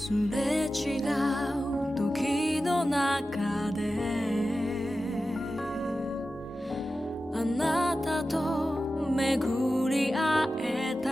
すれ違う時の中であなたと巡り会えた。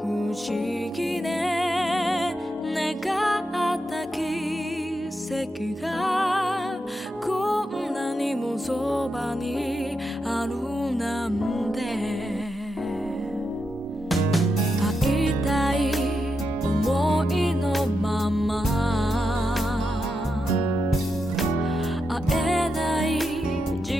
不思議ね。願った奇跡がこんなにもそばに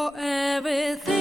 for everything.